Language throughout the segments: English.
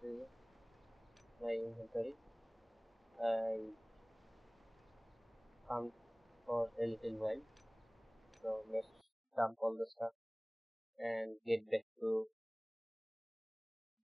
to my inventory. I come for a little while. So let's dump all the stuff and get back to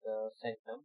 the sanctum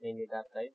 in the archive.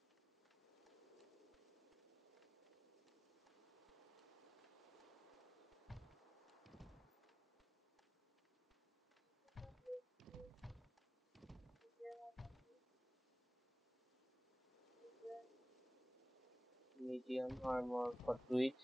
medium armor for Twitch.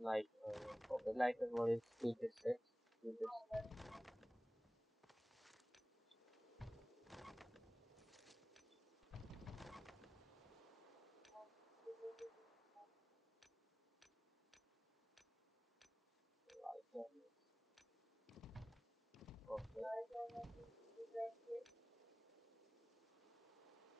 Like, uh, okay, like armor is 2 to 6, 2 to 6.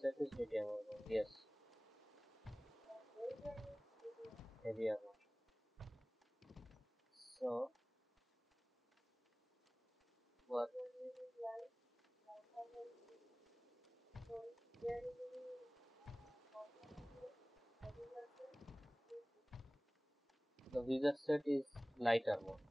Set is medium armor. Yes. Heavy armor. So, what? The wizard set is light armor.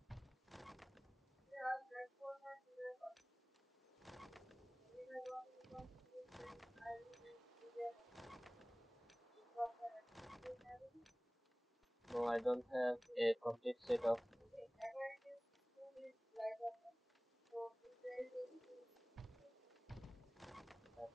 No, I don't have a complete set of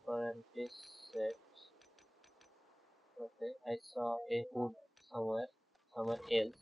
apparently set. Okay, I saw a hood somewhere, somewhere else.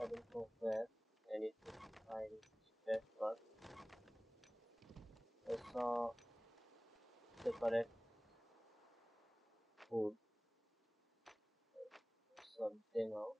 I don't know where. I need to find that part. I saw separate hood. Something out.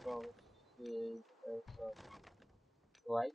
Strong shield and some white.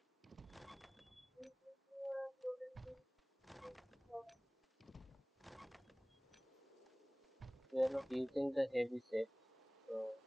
We are not using the heavy set, so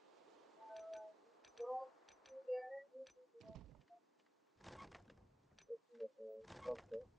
okay.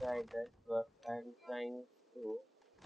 Try that, but I'm trying to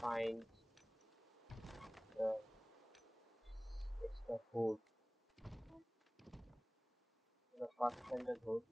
find the extra hood. The Pathfinder hood.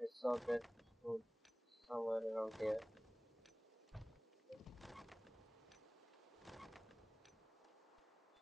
I saw that hood somewhere around here.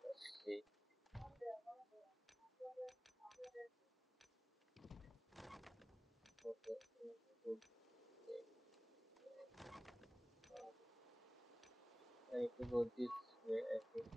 Let's see. Okay. I need to go this way, I think.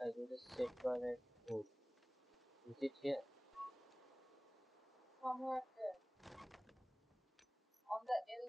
I need a separate hood. Is it here? Somewhere there. On the L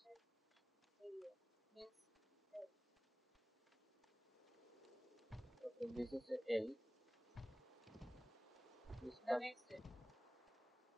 shape area. Means L. Okay, this is a L. This The next step.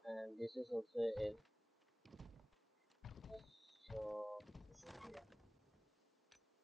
And this is also in So, This is here.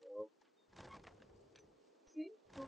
so See? Two.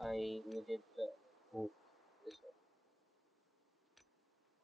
I needed the hood. This one.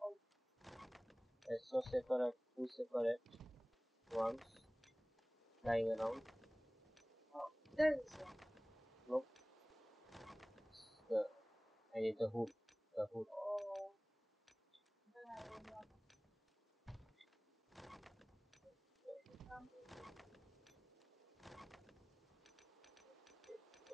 Oh. I saw separate, two separate ones lying around. Oh. There is one. Nope. The, I need the hood. The hood. Oh. Then I don't know.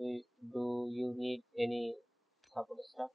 Do, you- need any support stuff?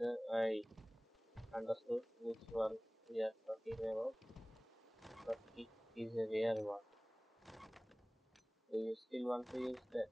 Okay, I understood which one we are talking about, but it is a rare one. Do you still want to use that?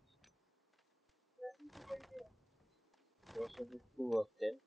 There should be two of them.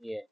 Yeah.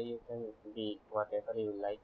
You can be whatever you like.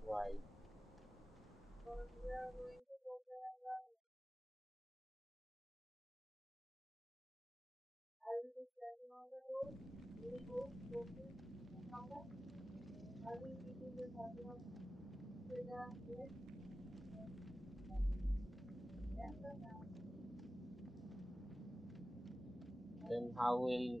Then how will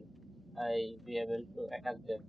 I be able to attack them?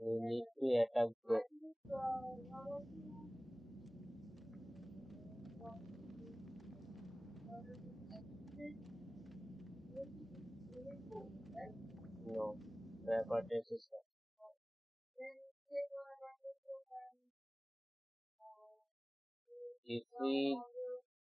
We need to attack them. No. The advantage is that. If we,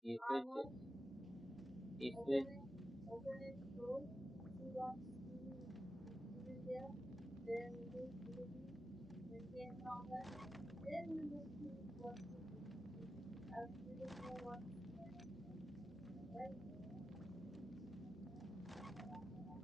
if we, ju- if we,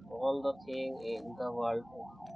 all the thing in the world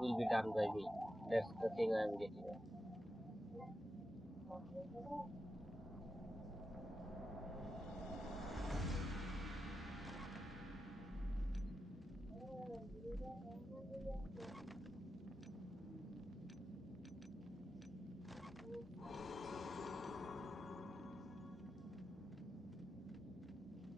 will be done by me. That's the thing I am getting.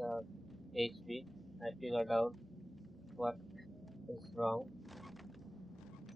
Uh, HP. I figured out what is wrong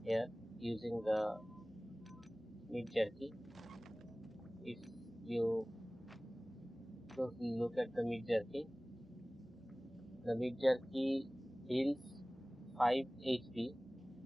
here using the meat jerky. If you closely look at the meat jerky, the meat jerky heals 5 HP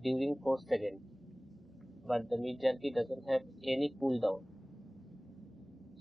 during 4 seconds, but the meat jerky doesn't have any cooldown.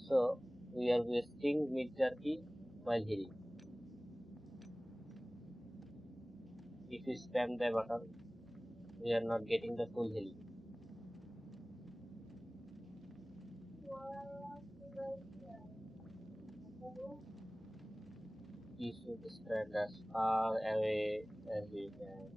So we are wasting meat jerky while healing. If you spam the button, we are not getting the full healing. You should stand as far away as you can.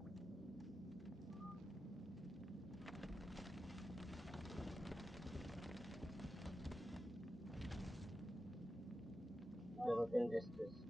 You're open distance.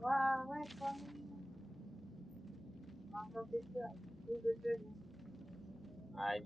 Wow, wait for I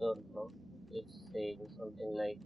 don't know. It's saying something like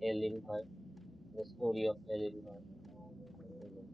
Helen Bhatt, the story of Helen. Something.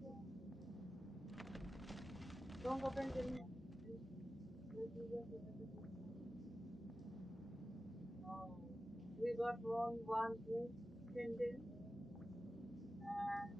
Don't open the. Oh, we got wrong one good sentence and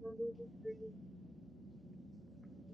the loop is pretty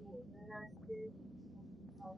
cool. Then I from Southern and then Scrabble. Okay,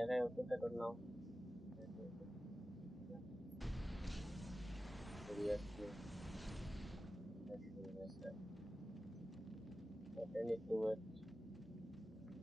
I open. Yeah. Seriously. I need to wait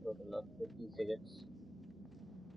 total of 15 seconds.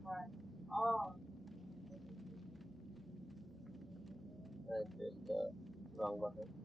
Right. Oh. I pressed the wrong button.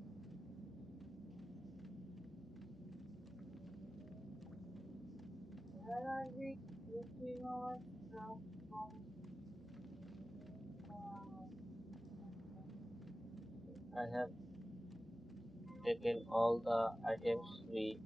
Where are we? Let me know what stuff from I have taken all the items we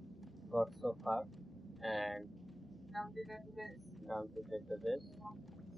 got so far and computer to this. completed the this.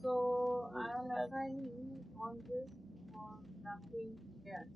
So We I'll assign you on this for dumping here.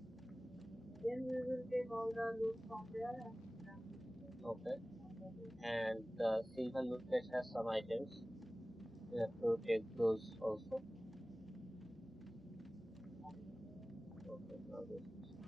Then we will take all the loot from there and dump it. Okay. On the base. And uh, the silver loot cache has some items. We have to take those also. Okay, now this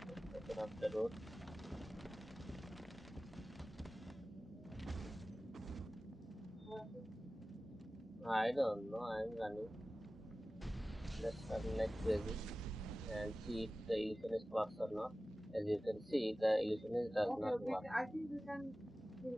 let's open up the road. I don't know, I'm running. Let's run like crazy and see if the illusionist works or not. As you can see, the illusionist does Okay, not we work. I think we can. No?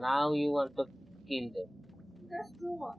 Now you want to kill them. That's true one.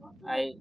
What I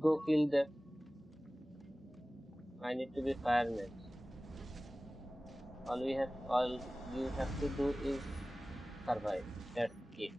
go kill them. I need to be fireman. All we have, all you have to do is survive. That's it.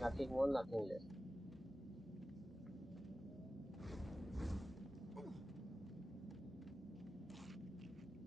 Nothing more, nothing less.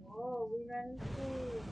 Oh, we managed to.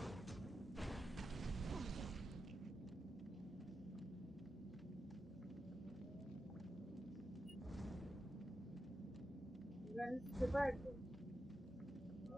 We managed to survive them.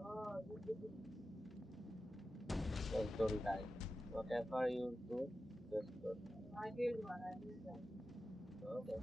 Oh, this is it. Just don't die. Whatever you do, just don't I killed one, I that. Okay,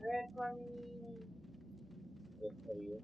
Wait for me. good for you.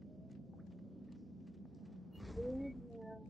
Do you need uh,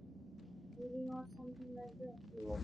or something like that? No.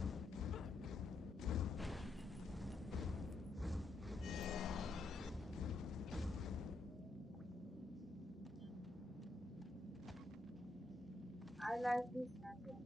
I like this method.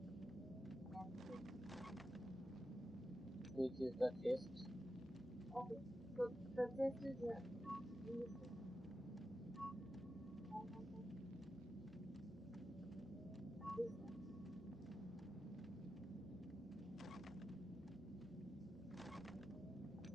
Which is the chest? Okay. So the chest is. Uh, In this one.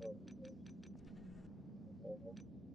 Okay. Okay.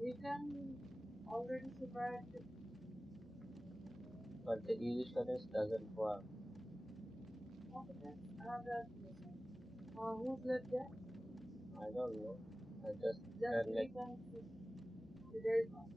We can already survive. But the illusionist doesn't work. Okay, another mission. Uh, who's left there? I don't know. I just Just we like can see. There is one.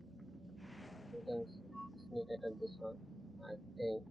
you can sneak attack this one. I think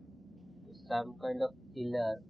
it's some kind of killer.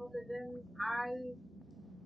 Okay, then I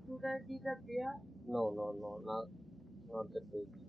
should I be the bear? No, no, no, not not the bridge.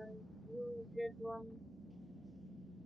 Okay, you get one.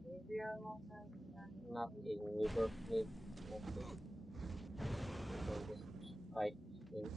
Maybe not and Nothing. We don't need nothing. We can just fight him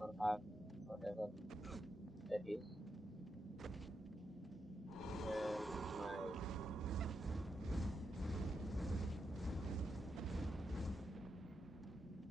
or her, whatever that is. And my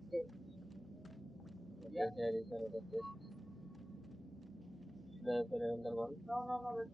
okay, there is another chest. Should I another one? No, no, no. But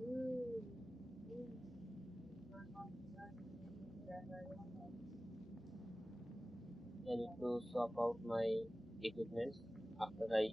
Ooh, ooh. But not the best thing that I need to swap out my equipments after I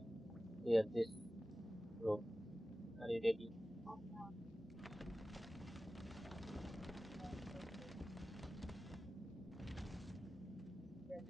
clear this room. Are you ready?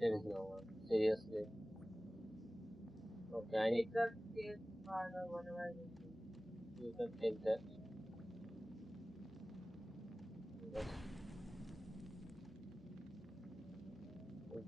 There is no one. Seriously. Okay, I need Take the case card or whatever it is. you can take that.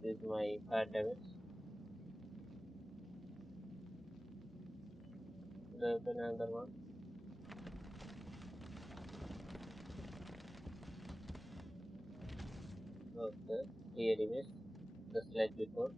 This is my fire damage. Open another one? Okay, here it is. Just like before.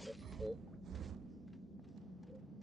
See.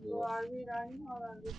So are we running or are we?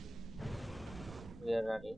We are running.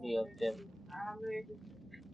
Three of them I'm ready.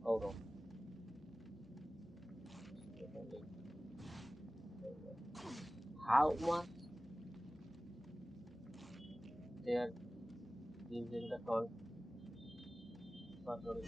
out of. How much they are using the taunt button?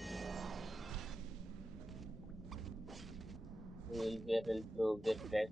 We will be able to get back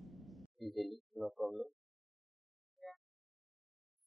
easily, no problem.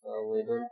So we don't.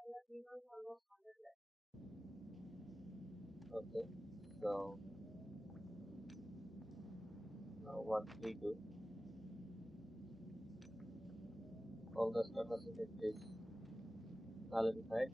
Okay. So now what we do? All the status effect is nullified.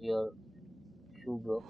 Your shoe broke.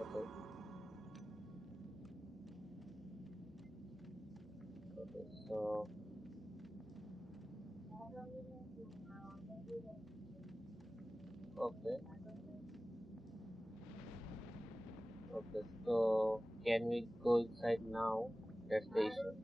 Okay. Okay. So okay. Okay. So can we go inside now? That's the issue.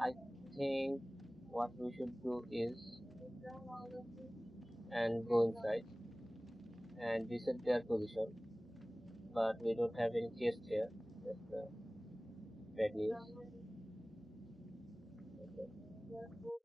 I think what we should do is and go inside and reset their position. But we don't have any chest here. That's the bad news. Okay.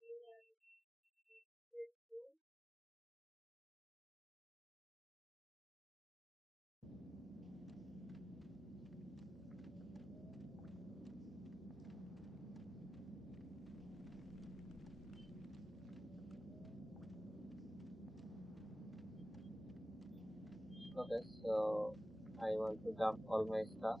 Okay, so I want to dump all my stuff.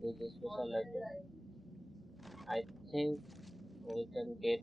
With the special item, I think we can get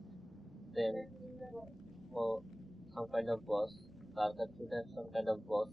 them for some kind of boss. Target should have some kind of boss,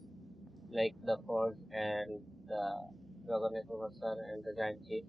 like the Forge and the Dragon Necromancer and the Giant Chief.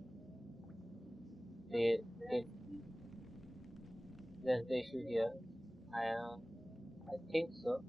They, they, that's the issue here. I, uh, I think so,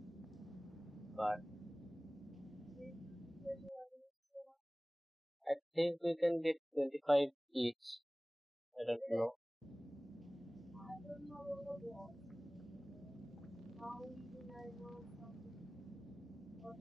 but I think we can get 25 each. I don't know.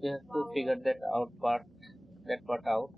We have to figure that out part, that part out.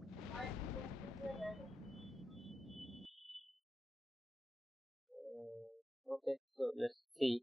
Okay, so let's see.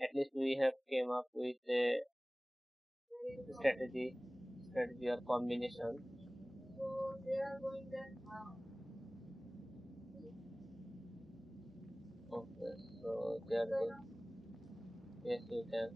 At least we have came up with a strategy, strategy or combination. So they are going there now. Okay, so they are going. Yes, you can.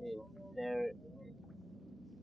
Be very,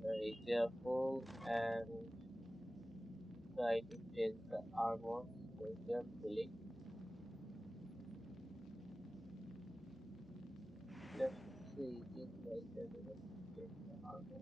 very careful and try to take the armor very carefully. Let's see if I can even the armor.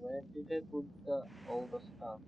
Where did I put the all the stuff?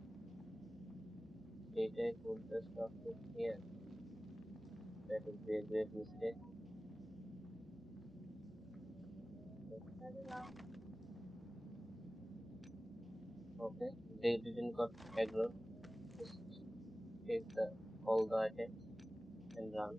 Did I put the stuff in here? That would be a mistake. Okay, they didn't got aggro. Just take the all the items and run.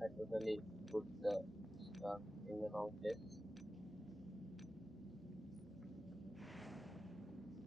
I totally put the stuff in the wrong place.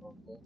Okay.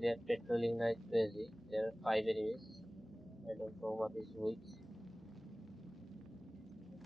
They are patrolling like crazy. There are five enemies. I don't know what is which.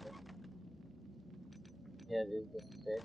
Okay. Here is the set.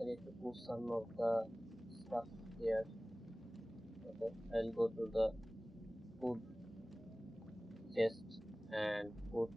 I need to put some of the stuff here. Okay. I'll go to the food chest and put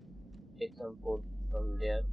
take some food from there.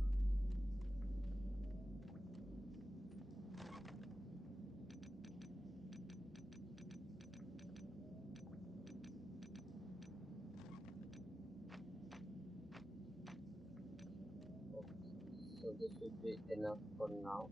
So this should be enough for now.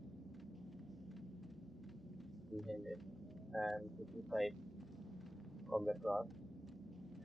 300 and 55 combat rock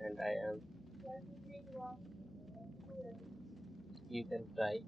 and I am you can try.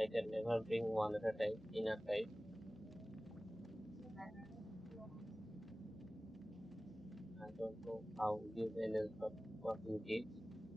I can never bring one at a time in a time I don't know how you manage but what you did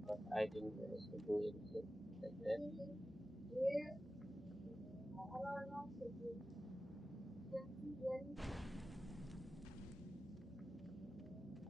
but I didn't manage to do anything like that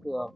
so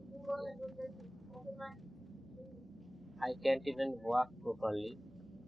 I can't even walk properly.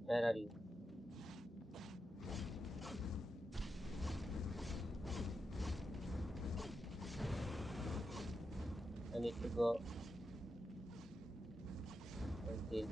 You? I need to go. And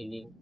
healing?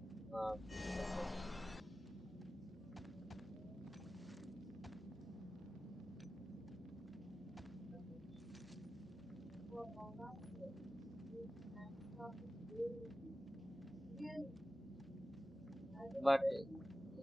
But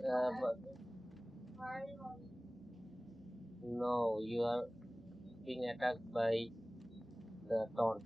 uh, but no, you are being attacked by the taunt.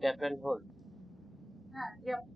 Tap and hold. Yep.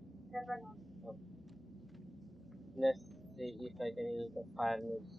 Let's see if I can use the fire mage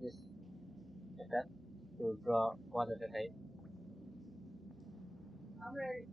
this attack to draw one at a time. I'm ready.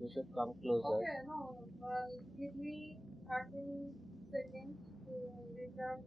You should come closer. Okay, no. Uh, give me 13 seconds to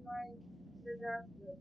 my disaster.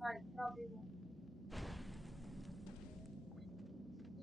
Alright, now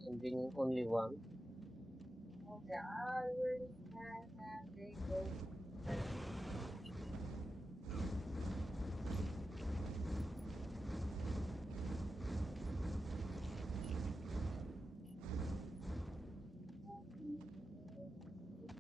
I'm bringing only one. Okay, I will stand and they go.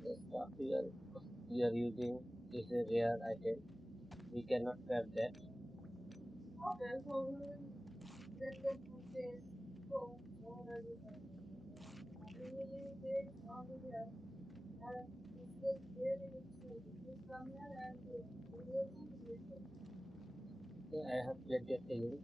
The stuff uh, we are, we are using is a rare item. We cannot grab that. Okay, so we will let purchase go whatever you have. We will use this on the left. And it's just really useful. Please come here and we will see this. Yeah, I have plenty of healing.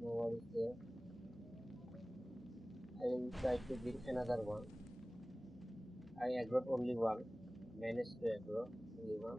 No worries there. I will try to bring another one. I aggroed only one. Managed to aggro only one.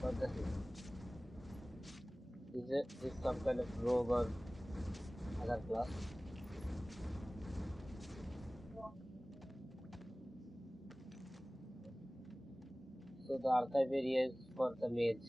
What the heck? Is it is some kind of rogue or other class? So the archive area is for the match.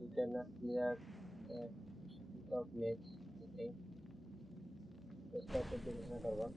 You cannot clear that without of I okay Let's try to do another one.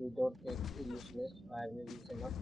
We don't take illusionist, fire will use enough.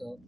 So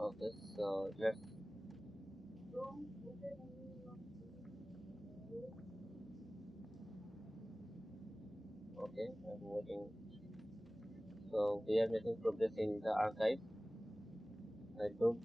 okay, so let's okay, I'm waiting. So we are making progress in the archive. I don't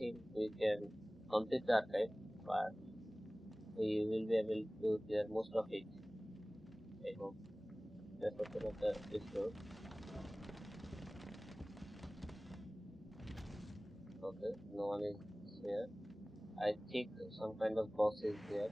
think we can complete the archive, but we will be able to clear most of it. I hope. Open up the. Okay, no one is here. I think some kind of boss is there.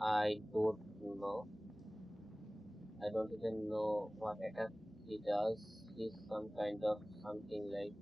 I don't know. I don't even know what attack he does. He's some kind of something like.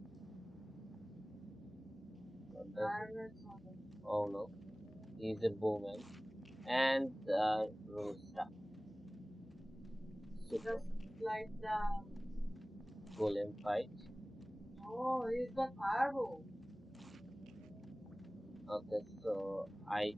What does he- Oh no, he's a bowman. And uh, Rosa. Super Just like the golem fight. oh, he's the fireball. Okay, so I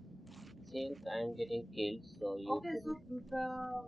think I'm getting killed. So you. Okay, so the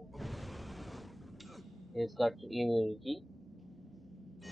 He's got immunity.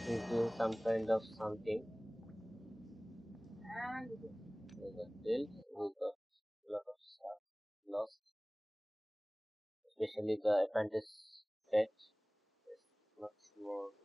He's doing some kind of something. And We got killed. We got lot of stuff lost. Especially the apprentice set is much more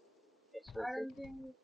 I don't think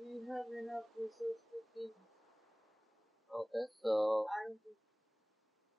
we have enough resources to keep. Okay, so I don't think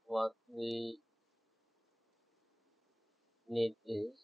what we need is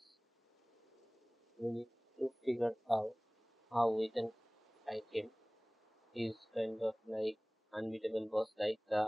we need to figure out how we can fight him. He's kind of like unbeatable boss like the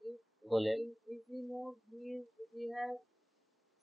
if golem. in easy mode we we have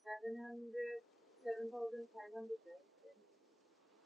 700 7500 right? Then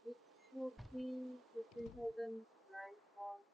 it should be 15000 right for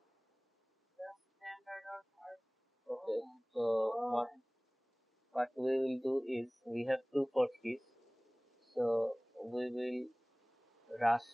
the standard or hard. Okay, oh. so Oh, what what we will do is we have two keys. So we will rush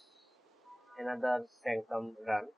another sanctum run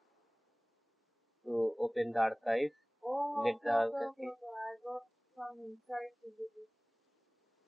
to open the archive. Oh, okay, the okay, okay, okay. I got some insight into this.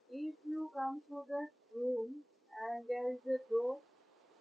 If you come to that room and there is a door,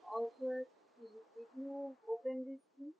also a key. If you open this key,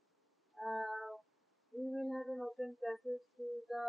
uh, we will have an open passage to the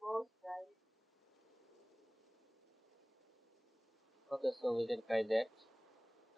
boss right? Okay, so we can try that.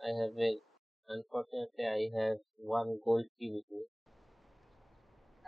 I have a unfortunately I have one gold key with me.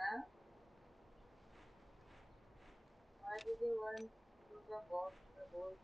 Huh? Why did you want to the boss the boss?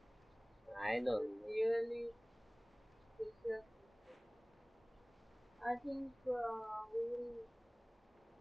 I don't know. Really. I think uh, we will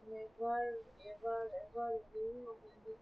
never ever ever really open this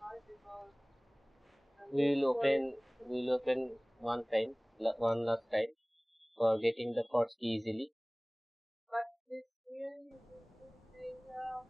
card because We will open we will open one time one last time for getting the key easily. But this really this is like uh,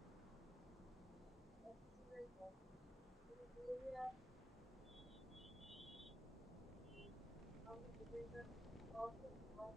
what's it like, uh, this is really a how to put it, a process, but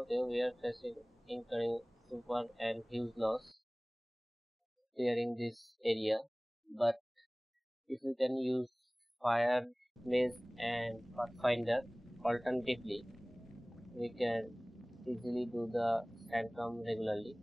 Okay, we are facing incurring super and huge loss clearing this area. But if we can use fire, mage and pathfinder alternatively, we can easily do the sanctum regularly.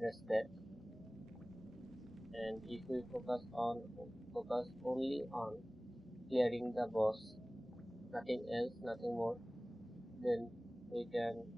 That's that. And if we focus on focus only on clearing the boss, nothing else, nothing more, then anything?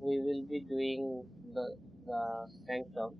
we will be doing the the sanctum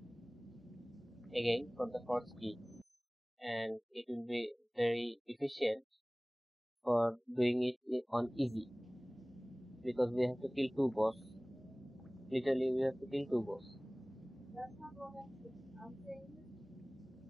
again for the first key and it will be very efficient for doing it on easy. Because we have to kill two boss. Literally we have to kill two boss Doing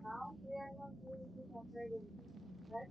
the right?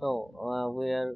so uh, we are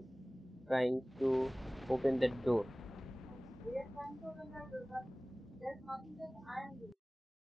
trying to open that door We are trying to open door, but there's nothing that I am doing.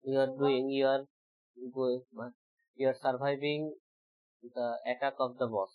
you are doing you are going you are surviving the attack of the boss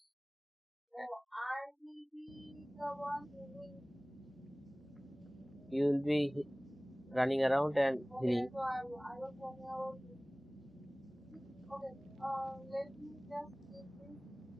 So I will be the one will you will be running around and okay, healing so I, I was talking about. Okay, uh, let me just take this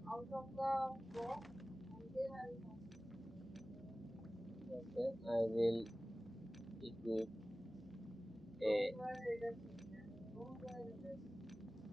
out of the box and then I will okay i will equip a radar set.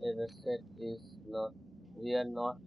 Radar set. Is not we are not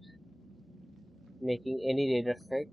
making any radar set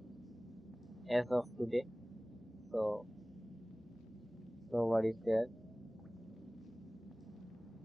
as of today so no worries there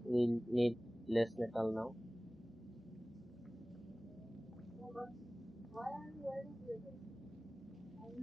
we need less metal now.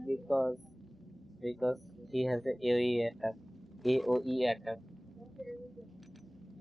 Because because he has the AOE attack. AOE attack.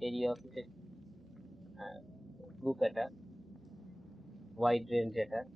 Area of effect uh, group attack. Wide range attack.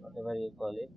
Whatever you call it.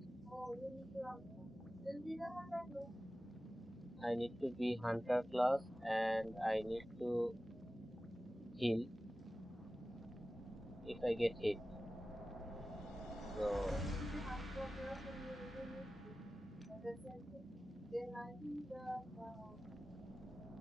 I need to be hunter class and I need to heal if I get hit. So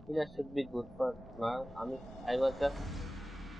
that should be good for now. I mean, I was just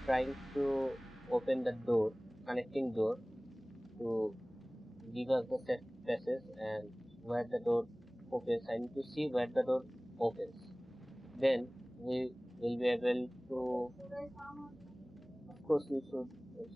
trying to open the door, connecting door to give us the set passes and where the door opens. I need to see where the door opens. Then we will be able to. Of course, you should.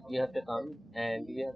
You have to come and you have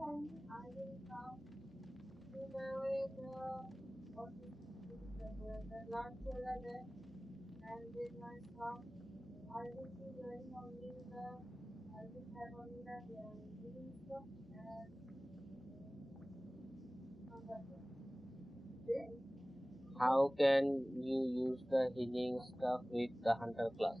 How can you use the healing stuff with the hunter class?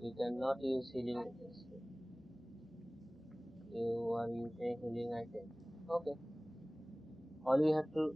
You cannot use healing. You are using healing item. Okay. All you have to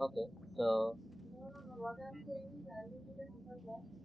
okay. So what I'm saying is I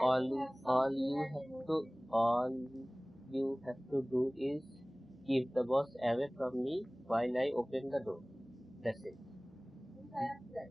all will have some all you have to all you have to do is keep the boss away from me while I open the door. That's it. Since I have fled.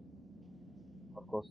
Of course.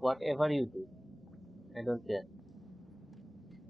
Whatever you do, I don't care.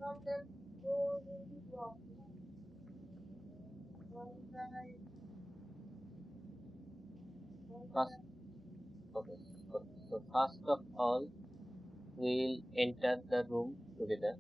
Not that door will be blocked. You know? Once I once First, okay. So, so first of all, we'll enter the room together.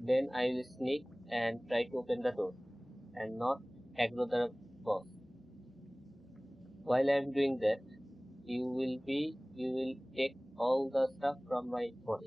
Then I will sneak and try to open the door and not aggro the boss. While I am doing that, you will be you will take all the stuff from my body.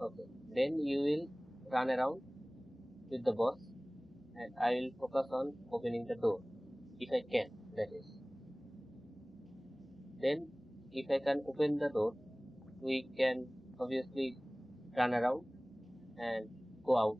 Okay. Then you will run around with the boss and I will focus on opening the door. If I can, that is. Then if I can open the door, we can obviously run around and go out.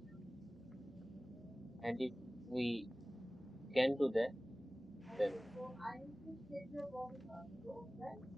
And if we can do that, then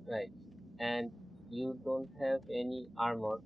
right? And you don't have any armor.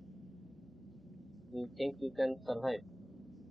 You think you can survive?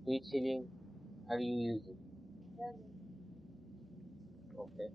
Which healing are you using? Okay.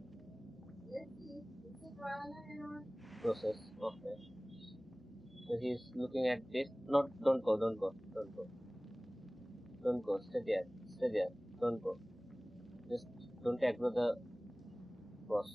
Process. Okay. So he's looking at this. No, don't go, don't go, don't go. Don't go. Stay there. Stay there. Don't go. Just don't aggro the boss.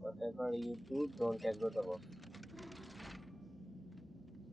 Whatever you do, don't aggro the boss.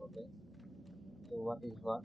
Okay. So what is what?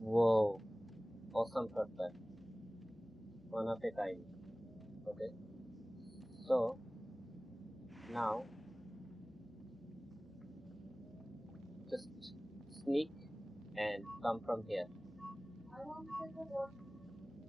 Whoa. Awesome shotgun. One of a kind. Okay. So now just sneak and come from here.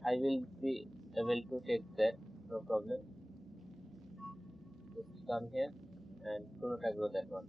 I will be able to take that. No problem. Just come here and do not aggro that one.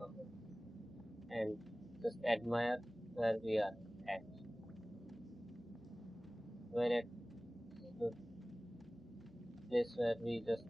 Okay. And just admire where we are at. We're at the place where we just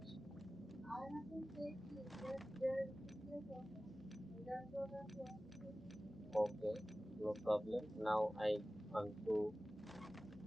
okay, no problem. Now I want to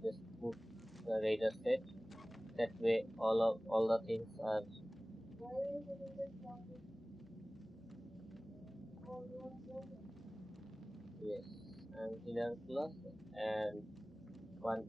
just put the radar set. That way all of all the things are yes. And healer plus and one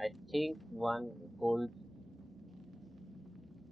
I think one gold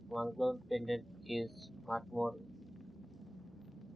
one gold pendant is much more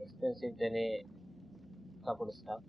expensive than a support staff.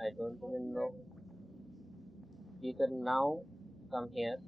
I don't even know. You can now come here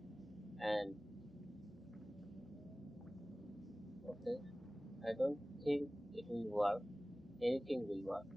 and okay. I don't think it will work. Anything will work.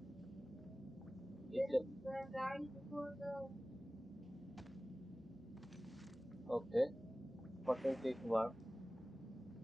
Okay. Potentially it work.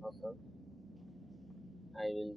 Awesome. I will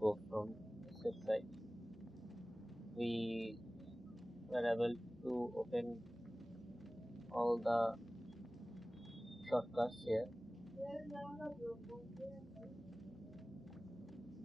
go from this side. We were able to open all the shortcuts here.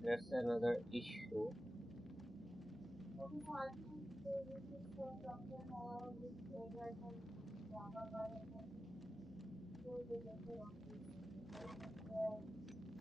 That's another issue.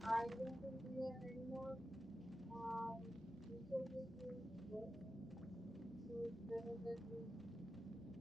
I don't think we have any more um, resources to. So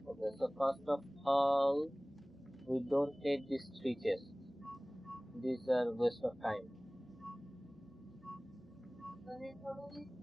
Okay, so first of all, we don't need these three chests. These are waste of time. the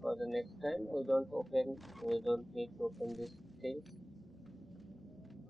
For the next time, we don't open, we don't need to open these things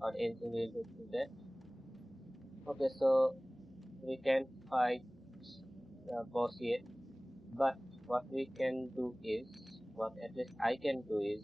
or anything related to that. Okay, so we can fight the boss yet, but what we can do is, what at least I can do is,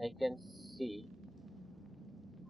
I can see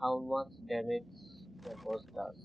how much damage the boss does.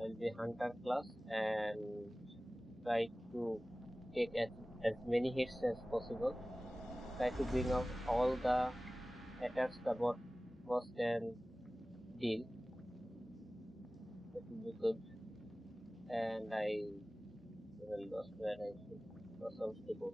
I'll be hunter class and try to take as, as many hits as possible. Try to bring out all the attacks the bot boss can deal. That will be good. And I even lost where I should was supposed to go.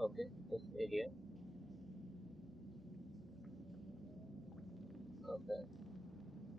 Okay, this area. Okay.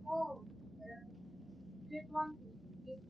Oh, uh, check one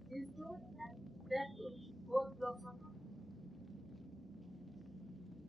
this door and that door, both blocks are.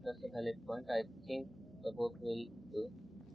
That's a valid point. I think the both will do.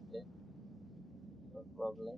Okay. No problem.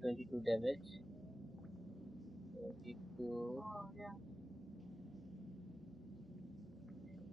22 damage. 22. Oh, yeah.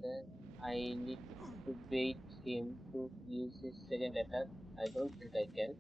Then I need to bait him to use his second attack. I don't think I can.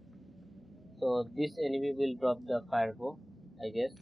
So this enemy will drop the fireball, I guess.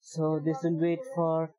So this will wait for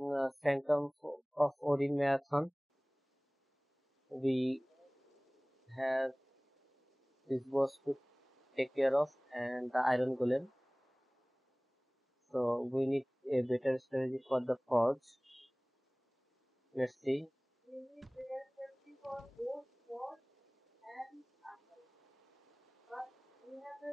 uh, Sanctum of Odin Marathon. We have this boss to take care of and the Iron Golem. So we need a better strategy for the forge. Let's see. Of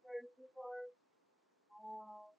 strategy for uh, that improvement.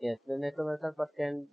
Yes, the necromancer part can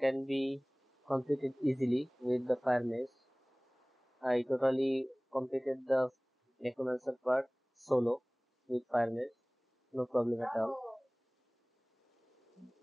can be completed easily with the fire mace. I totally completed the necromancer part solo with fire mace, no problem at all.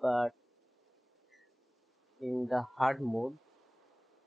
But in the hard mode,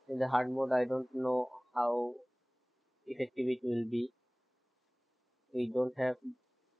in the hard mode, I don't know how effective it will be. We don't have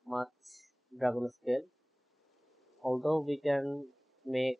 much dragon scale, although we can make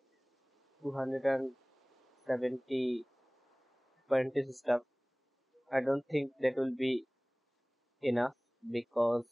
270 apprentice stuff. I don't think that will be enough because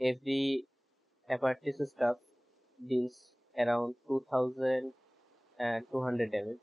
every apprentice stuff deals around 2200 damage.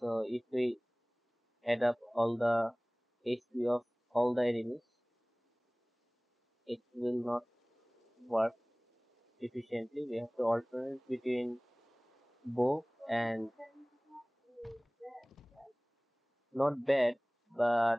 So if we add up all the HP of all the enemies, it will not work efficiently. We have to alternate between bow and not bad, but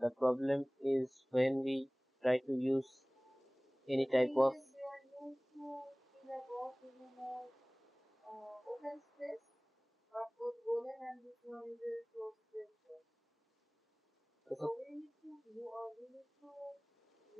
the problem is when we try to use any type of are both. So we need to do or we need to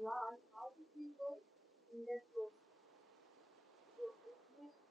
learn how to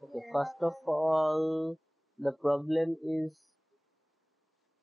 Okay, first of all, the problem is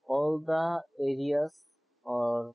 all the areas or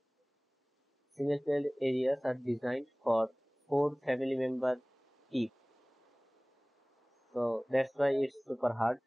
single cell areas are designed for four family member each. So that's why it's super hard.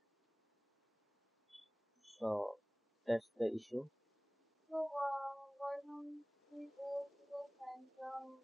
So that's the issue. So uh, why don't we go to the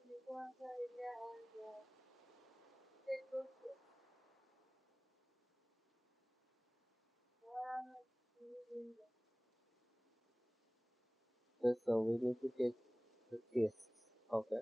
Nikonsa area and uh, take those steps? Why are not we doing that? So we need to take the chests. Okay.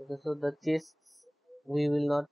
Okay, so the chests we will not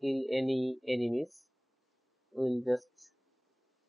kill any enemies. We'll just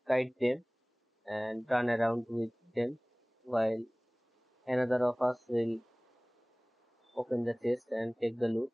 kite them and run around with them while another of us will open the chest and take the loot.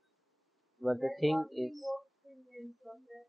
But the thing is, worth to mention that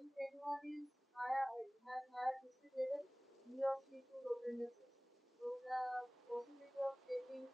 if anyone is higher, has higher district level, he or she could open the system. So the possibility of getting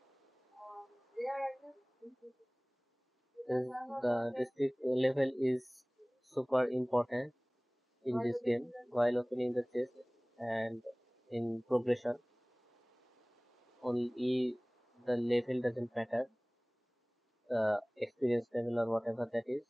um, rare items increases. So is that's another the that district level is super important in this game while opening the chest and in progression only the level doesn't matter the experience level or whatever that is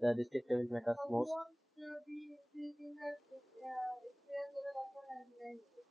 the district level matters most want to be increasing the uh, experience level after 99 days.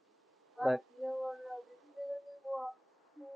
but uh, district level will go up to,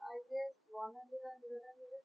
I guess, 111 level.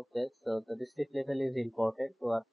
okay so the district level is important what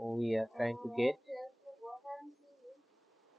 we are trying to Uh, get okay, so what I'm seeing is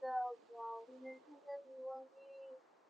the, uh, we mentioned that we will be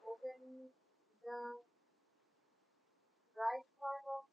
opening the right part of.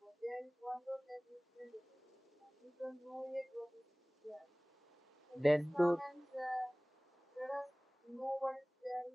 But there is one road that is visible. We don't know yet what is there. So that and uh, let us know what is there.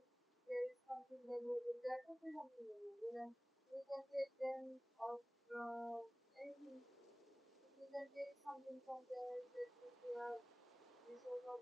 There is something valuable. There could be something valuable. We can take them out from anything. We can take something from there that would be resource of.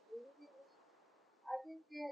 I think uh,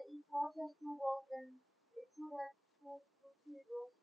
has two balls and it should have two, two, three balls.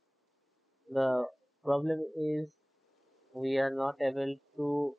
The problem is we are not able to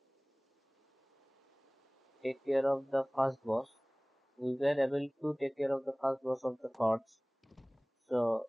take care of the first boss. We were able to take care of the first boss of the cards so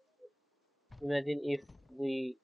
imagine if we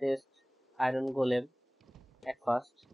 test iron golem at first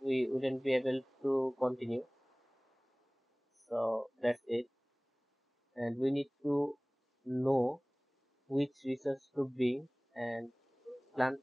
we wouldn't be able to continue. So that's it. And we need to know which research to bring and plan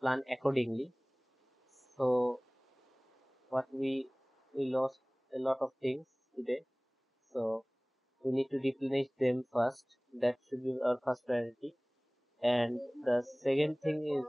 plan accordingly. So what we we lost a lot of things today. So we need to replenish them first. That should be our first priority. And the second thing is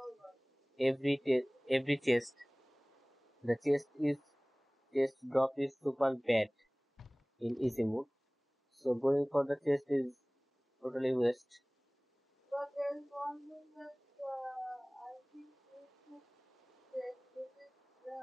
every every chest. The chest is chest drop is super bad in easy mode. So going for the chest is totally waste there is one thing that uh, I think we should the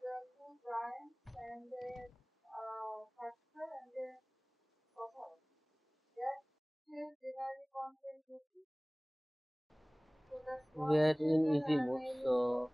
the two giants and their uh, factor and their sorcerer. That is binary content be. So we are in easy mode so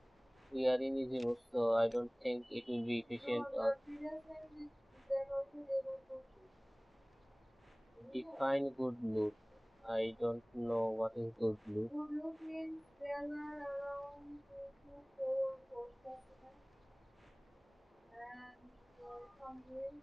we are in easy mode so i don't think it will be efficient the or define good loot i don't know what is good loot Good means there were around two to four posters and some wheels,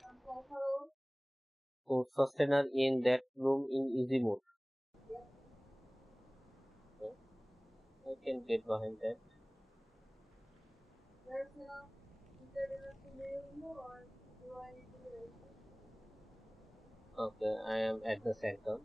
some sorcerers. so sustainer in that room in easy mode okay. i can get behind that There's enough. Is there enough to live or do I need to help you? okay i am at the center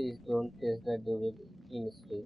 please don't test the dude in knowledge.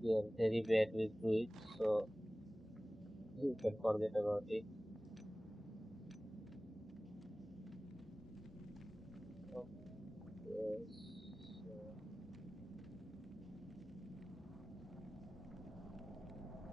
you are very bad with druid so you can forget about it. Okay. so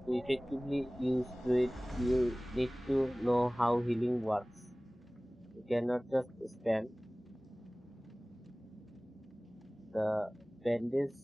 to effectively use it, you need to know how healing works You cannot just spam. The bandage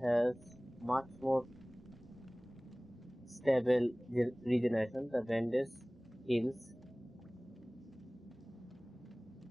has much more stable regeneration. The bandage heals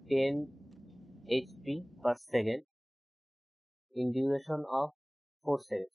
10 HP per second in duration of 4 seconds.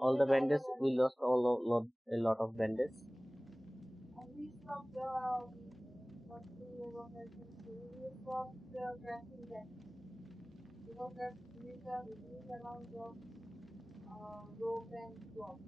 All the bandages, we lost all a lot, a lot of bandages. We stopped the, um, what we were mentioning, we stopped the crashing back. Because that needs a huge amount of uh, rope and cloth.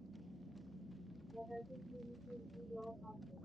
But I think we need to increase our funding.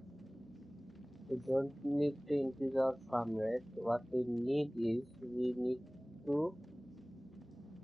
We don't need to increase our farm rate. What we need is we need to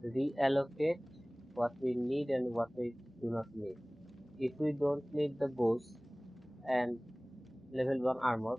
reallocate what we need and what we do not need. If we don't need the bows and level 1 armor,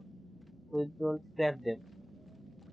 we don't scrap them.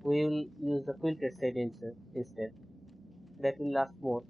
We will use the quilted set instead. That will last more.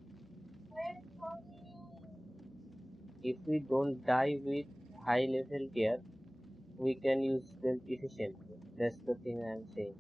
If we don't die with high level gear, we can use them efficiently. That's the thing I am saying.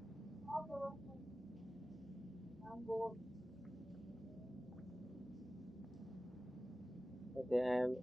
Okay, I am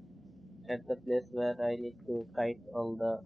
at the place where I need to kite all the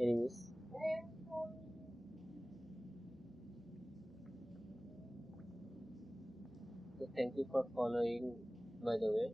enemies. So thank you for following, by the way.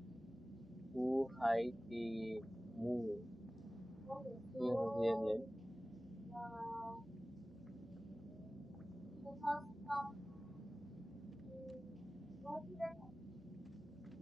Who hide the moon? You have so, name.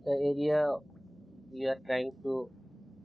The area you are trying to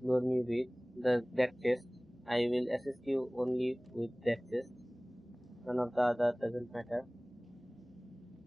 lure me with, the that chest, I will assist you only with that chest. None of the other doesn't matter.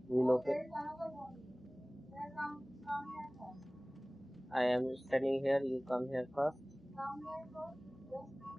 First. I am standing here. You come here first. Come here first. Just see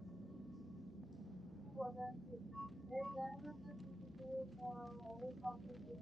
what I'm saying. There is another thing you can do, uh, always complete it.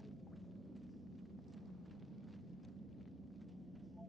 I forgot what I was going to say.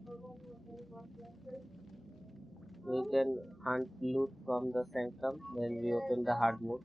We can hunt loot from the sanctum when we open the hard mode.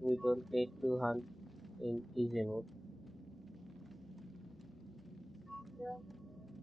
We don't need to hunt in easy mode.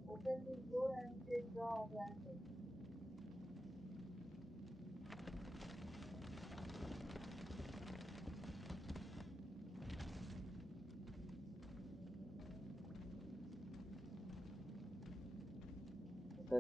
open this door and take the blanket.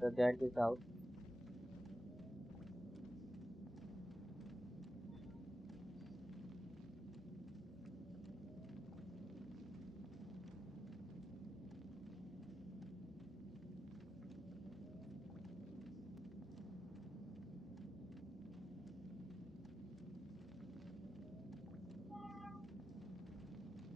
So uh, the giant is out.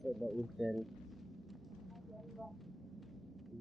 So the instant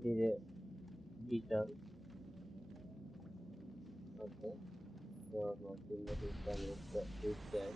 did a beaten. Okay. So nothing that is done with the instant.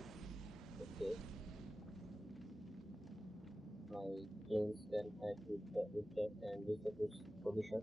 Okay. My planes can fight with the instant and reset its position.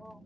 Oh.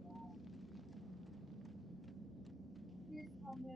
Please come.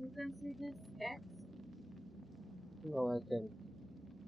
You can see this X Now I can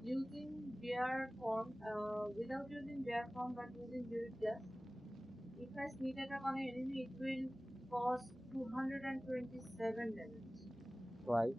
using bear form, uh, without using bear form but using Druid just. If I sneak attack on an enemy, it will cause 227 damage. Why?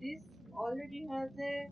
This already has a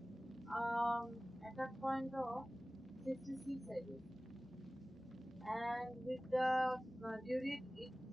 um, attack point of 66 I guess. And with the uh, its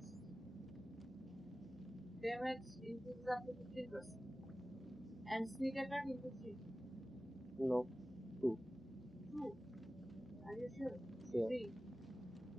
damage increases up to 15%. And sneak attack into 3. No. Two. 2. Are you sure? Here. 3.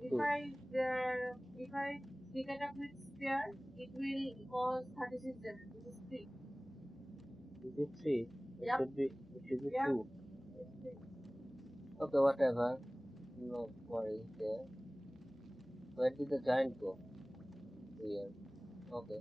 If Two. I uh, if I sneak attack with spear, it will cause 36 damage. This is 3. Is it three? It Yep. should be it should be Yep. two. Okay, whatever. No worries there. Where did the giant go? Here. Okay.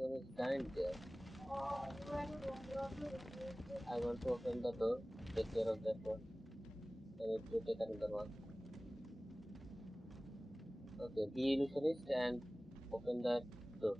There is giant there. I want to open the door, take care of that one. I need to take another one. Okay, be illusionist and open that door.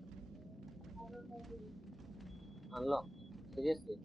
Unlock. Seriously.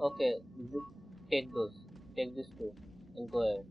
Okay, take those. Take these two and go ahead.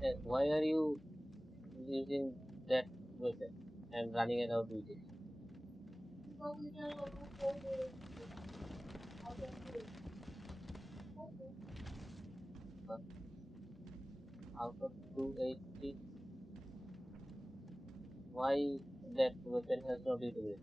Why are you using that weapon and running around with it? Out of 280, why that weapon has no database?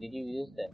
Did you use that?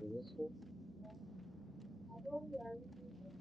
Seriously? I told you I will use it.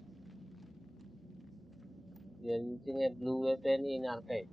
You are using a blue weapon in arcade.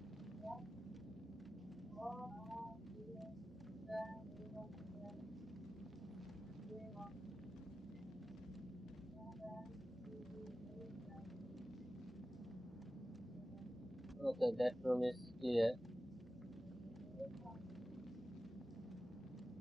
Okay, that room is clear.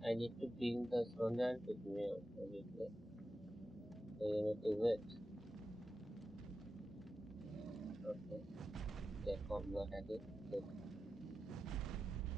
I need to bring the stone with me, obviously. Need to wait. Okay. Okay, come, go ahead. Good.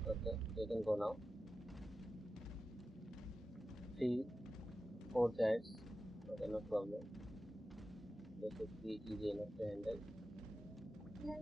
Okay, you can go now. Three, four giants. Okay, no problem. This should be easy enough to handle. The.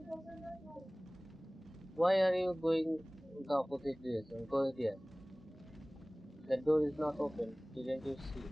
Why are you going the opposite direction? Go here. The door is not open. Didn't you see?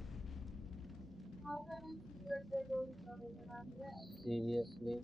Seriously?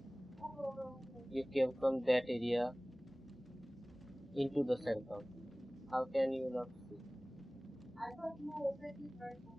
You came from that area into the center. How can you not see? I thought you opened it right now.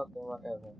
Okay, whatever.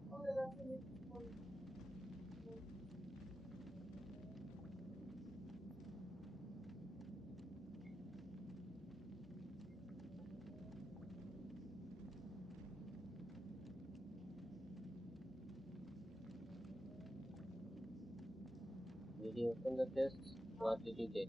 Did you open the chest? What did you get?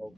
Oh,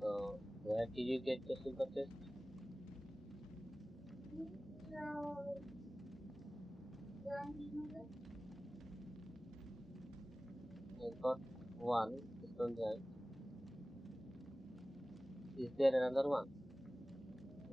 so where did you get the silver chest? No. Then you get I got one stone giant. Is there another one?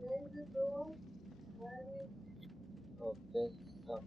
where is the door? Where is Okay, so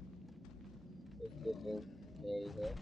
it's getting very here.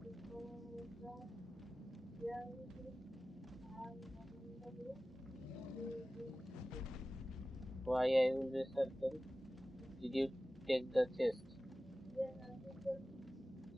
the door? Where is it? And open the door. Why I will recircle? Did you take the chest?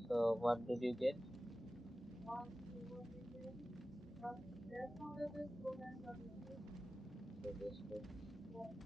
So what did you get? one silver ticket. But that's not a good program for me. So this one.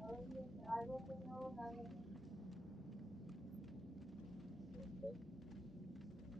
I don't know how to Okay.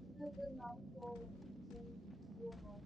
This is the number for your home.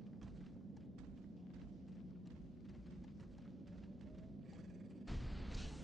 Okay, so I got one silver ticket. You can see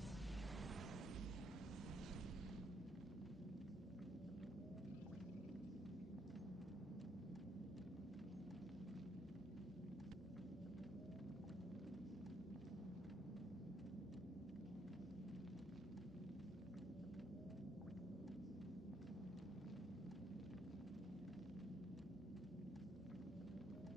the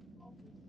middle part. And then, Did you, what is the you don't need to come. I will put. That's the door I'm looking for.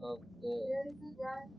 Okay. There is a giant.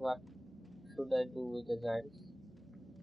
What should I do with the giants?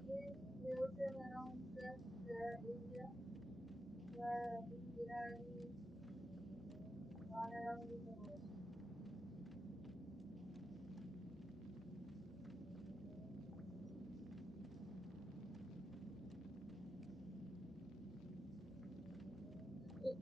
Please build them around that uh, area where regularly run around in the woods. Yes.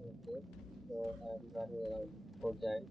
Okay. So I'm running around four giants.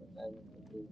But I need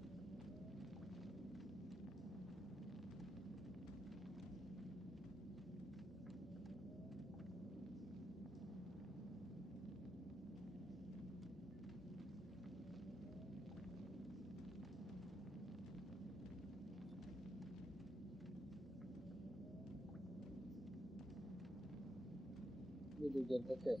You get the chest?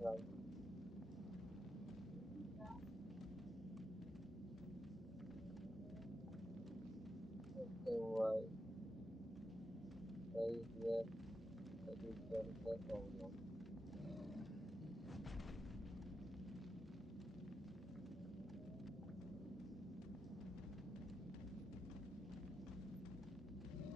Right. Okay, why? Why is there a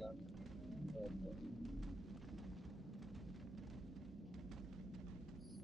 lost. Okay.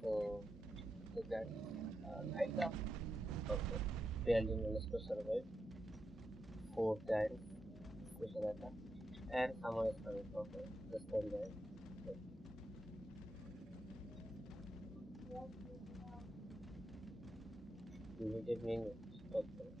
So the giants are kind of okay. Barely managed to survive. Four giants, special attack. And someone is coming. Giant. what is now Limited minutes. Okay.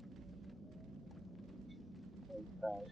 And five.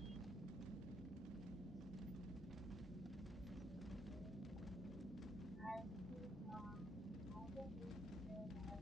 I see um all the things that I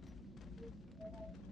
did that I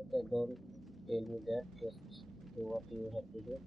Okay, don't tell. Just do what you have to do.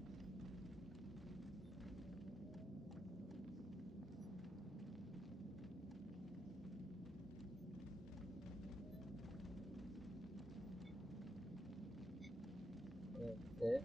Okay.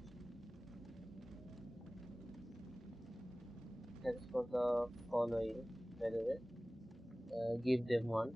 Thanks for the following, by the way. Uh, give them one.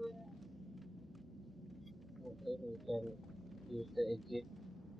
Okay, we can use the exit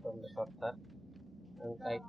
from the shortcut and type.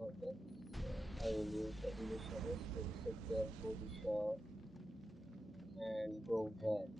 Okay, so I will use the illusionist to set their position and go. Okay.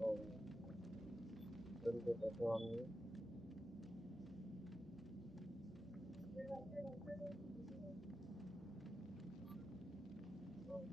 Oh, don't get that wrong. One,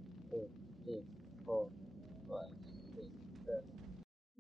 two, six, seven.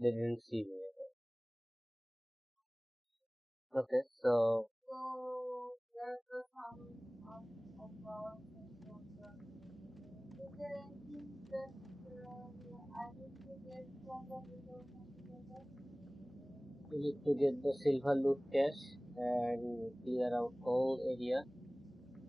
They didn't see me. Okay, so So to get the need to get the silver loot cache and clear out whole area.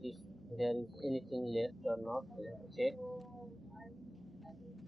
If there is anything left or not, to check. So I need I need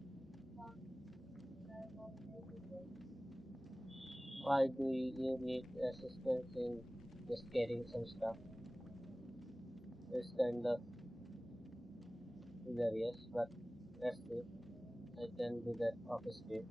some kind of editor. Why do you need assistance in just getting some stuff? It's kind of hilarious, but that's it. I can do that screen.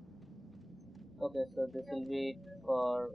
Okay, so this will be for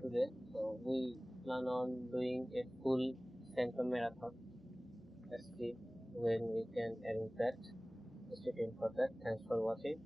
today. So we plan on doing a full center marathon. Let's see when we can end that. Stay tuned for that. Thanks for watching.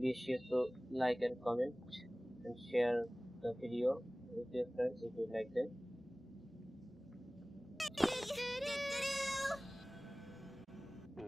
Be sure to like and comment and share the video with your friends if you like them. お